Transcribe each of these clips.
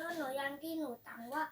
โทษหนูยังที่หนูตังว่า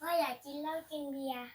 ว่าอยากกินเหล้ากินเบียร์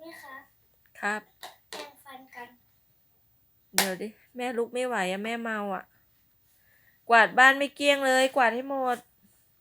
นี่ค่ะครับ แบ่งฟันกัน เดี๋ยวดิ แม่ลุกไม่ไหวอะแม่เมาอะกวาดบ้านไม่เกลี้ยงเลย กวาดให้หมด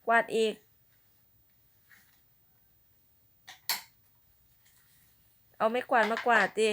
กวาดอีก เอาไม้กวาดมากวาดดิ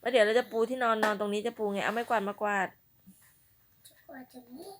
แล้วเดี๋ยวเราจะปูที่นอนนอนตรงนี้จะปูไง เอาไม้กวาดมากวาดกว่าจะนี้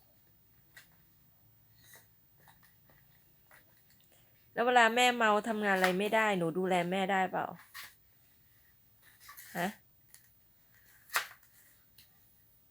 แล้วเวลาแม่เมาทำงานอะไรไม่ได้ หนูดูแลแม่ได้เปล่า ฮะ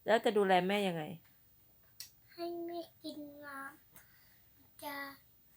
แล้วจะดูแลแม่ยังไง ให้แม่กินน้ำจะ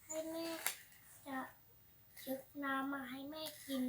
ให้แม่จะยึกน้ำมา ให้แม่กิน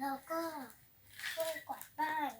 แล้วก็ช่วยกวาดบ้าน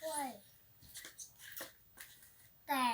ช่วย แต่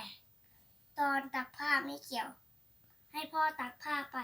ตอนตักผ้าไม่เกี่ยว ให้พ่อตักผ้าไป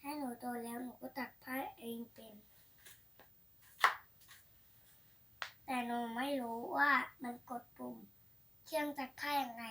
ถ้าหนูโตแล้วหนูก็ตักผ้าเองเป็น แต่หนูไม่รู้ว่ามันกดปุ่มเครื่องตักผ้ายังไง